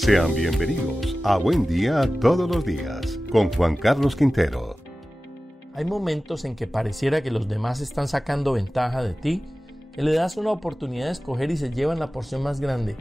Sean bienvenidos a Buen Día Todos los Días con Juan Carlos Quintero. Hay momentos en que pareciera que los demás están sacando ventaja de ti, que le das una oportunidad de escoger y se llevan la porción más grande,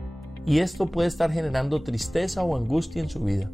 y esto puede estar generando tristeza o angustia en su vida.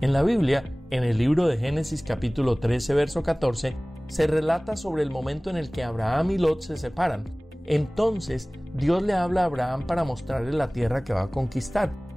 En la Biblia, en el libro de Génesis capítulo 13, verso 14, se relata sobre el momento en el que Abraham y Lot se separan. Entonces Dios le habla a Abraham para mostrarle la tierra que va a conquistar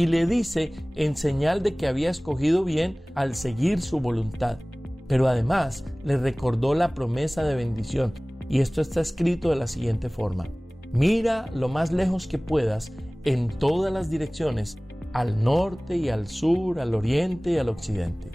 y le dice en señal de que había escogido bien al seguir su voluntad. Pero además le recordó la promesa de bendición y esto está escrito de la siguiente forma. Mira lo más lejos que puedas en todas las direcciones, al norte y al sur, al oriente y al occidente.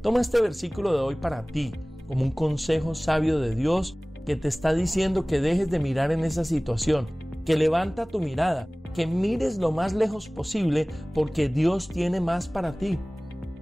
Toma este versículo de hoy para ti como un consejo sabio de Dios que te está diciendo que dejes de mirar en esa situación, que levanta tu mirada, que mires lo más lejos posible porque Dios tiene más para ti.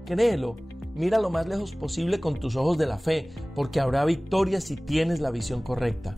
Créelo, mira lo más lejos posible con tus ojos de la fe, porque habrá victoria si tienes la visión correcta.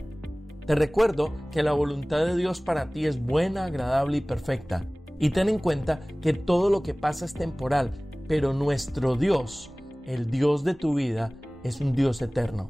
Te recuerdo que la voluntad de Dios para ti es buena, agradable y perfecta. Y ten en cuenta que todo lo que pasa es temporal, pero nuestro Dios, el Dios de tu vida, es un Dios eterno.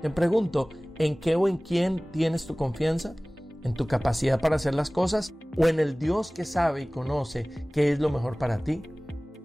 Te pregunto, ¿en qué o en quién tienes tu confianza? ¿En tu capacidad para hacer las cosas? ¿O en el Dios que sabe y conoce qué es lo mejor para ti?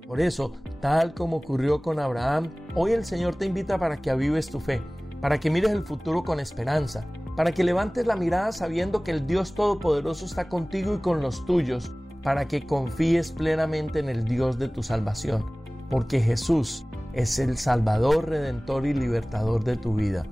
Por eso, tal como ocurrió con Abraham, hoy el Señor te invita para que avives tu fe, para que mires el futuro con esperanza, para que levantes la mirada sabiendo que el Dios Todopoderoso está contigo y con los tuyos, para que confíes plenamente en el Dios de tu salvación, porque Jesús es el Salvador, Redentor y Libertador de tu vida.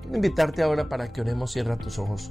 Quiero invitarte ahora para que oremos, cierra tus ojos.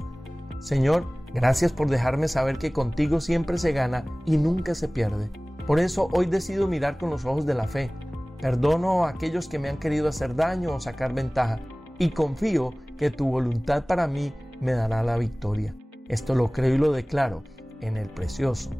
Señor, gracias por dejarme saber que contigo siempre se gana y nunca se pierde. Por eso hoy decido mirar con los ojos de la fe. Perdono a aquellos que me han querido hacer daño o sacar ventaja y confío que tu voluntad para mí me dará la victoria. Esto lo creo y lo declaro en el precioso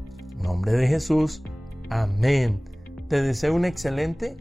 nombre de Jesús. Amén. Te deseo un excelente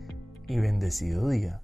y bendecido día.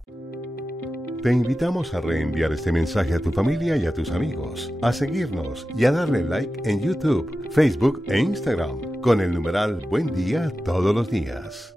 Te invitamos a reenviar este mensaje a tu familia y a tus amigos, a seguirnos y a darle like en YouTube, Facebook e Instagram con el numeral Buen Día todos los días.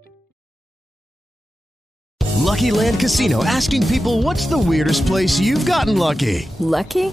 Lucky Land Casino asking people what's the weirdest place you've gotten lucky? Lucky?